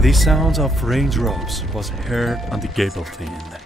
The sound of raindrops was heard on the gable thin.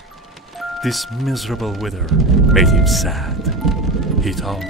This miserable weather made him sad. He thought,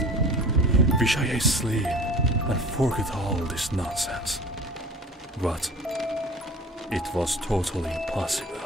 Wish I sleep and forget all this nonsense. But it was totally impossible.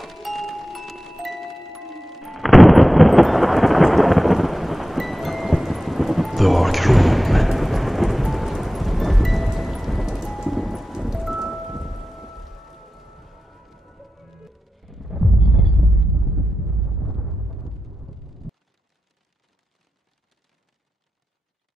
Dark room.